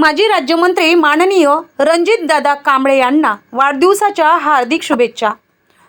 माजी राज्यमंत्री माननीय रणजितदादा कांबळे यांना वाढदिवसाच्या हार्दिक शुभेच्छा.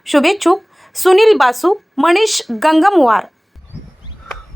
शुभेच्छुक सुनील बासू मनीष गंगमवार.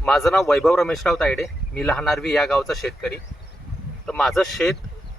माझं नाव वैभव रमेशराव तायडे. मी लहान आरवी या गावचा शेतकरी. तर माझं शेत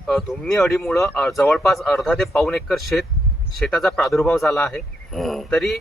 धुमनी धुमणी अडीमुळं जवळपास अर्धा ते पाऊण एकर शेत शेताचा प्रादुर्भाव झाला आहे. तरी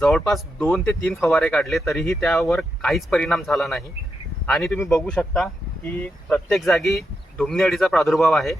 जवळपास दोन ते तीन फवारे काढले तरीही त्यावर काहीच परिणाम झाला नाही. आणि तुम्ही बघू शकता की प्रत्येक जागी धुमणी प्रादुर्भाव आहे.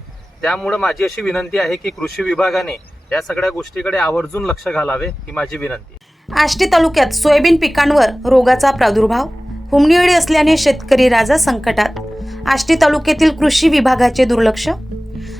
त्यामुळं माझी अशी विनंती आहे की कृषी विभागाने या सगळ्या गोष्टीकडे आवर्जून लक्ष घालावे ही माझी विनंती आष्टी तालुक्यात सोयाबीन पिकांवर रोगाचा प्रादुर्भाव हुमणीअळी असल्याने शेतकरी राजा संकटात. आष्टी तालुक्यातील कृषी विभागाचे दुर्लक्ष.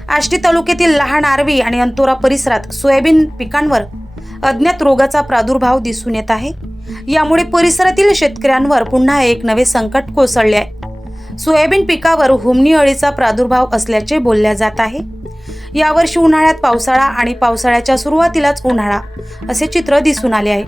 आष्टी तालुक्यातील लहान आरवी आणि अंतोरा परिसरात सोयाबीन पिकांवर अज्ञात रोगाचा प्रादुर्भाव दिसून येत आहे. यामुळे परिसरातील शेतकऱ्यांवर पुन्हा एक नवे संकट कोसळले आहे. सोयाबीन पिकावर हुमणी अळीचा प्रादुर्भाव असल्याचे बोलल्या जात आहे. यावर्षी उन्हाळ्यात पावसाळा आणि पावसाळ्याच्या सुरुवातीलाच उन्हाळा असे चित्र दिसून आले आहे.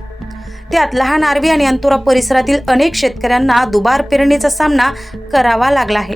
त्यात लहान आरवी आणि अंतुरा परिसरातील अनेक शेतकऱ्यांना दुबार पेरणीचा सामना करावा लागला आहे.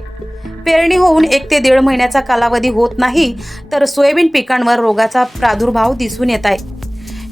पेरणी होऊन एक ते दीड महिन्याचा कालावधी होत नाही तर सोयाबीन पिकांवर रोगाचा प्रादुर्भाव दिसून येत आहे.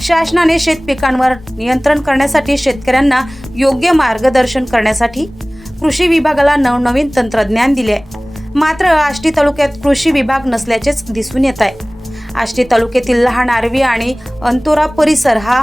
शासनाने शेत पिकांवर नियंत्रण करण्यासाठी शेतकऱ्यांना योग्य मार्गदर्शन करण्यासाठी कृषी विभागाला नवनवीन तंत्रज्ञान दिले आहे मात्र आष्टी तालुक्यात कृषी विभाग नसल्याचेच दिसून येत आहे. आष्टी तालुक्यातील लहान आरवी आणि अंतोरा परिसर हा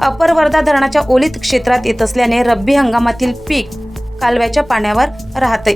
अपर वर्धा धरणाच्या ओलीत क्षेत्रात येत असल्याने रब्बी हंगामातील पीक कालव्याच्या पाण्यावर राहते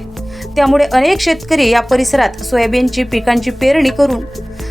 त्यामुळे अनेक शेतकरी या परिसरात सोयाबीनची पिकांची पेरणी करून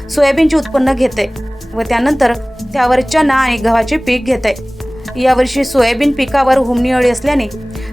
सोयाबीनचे उत्पन्न घेते व त्यानंतर त्यावर चना आणि गव्हाचे पीक घेते यावर्षी सोयाबीन पिकावर हुमणी अळी असल्याने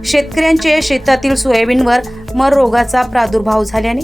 शेतकऱ्यांचे शेतातील सोयाबीनवर मर रोगाचा प्रादुर्भाव झाल्याने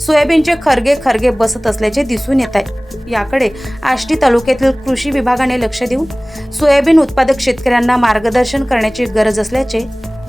सोयाबीनचे खरगे खरगे बसत असल्याचे दिसून येत आहे. याकडे आष्टी तालुक्यातील कृषी विभागाने लक्ष देऊन सोयाबीन उत्पादक शेतकऱ्यांना मार्गदर्शन करण्याची गरज असल्याचे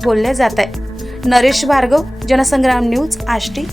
बोलले जात आहे. नरेश भार्गव जनसंग्राम न्यूज आष्टी.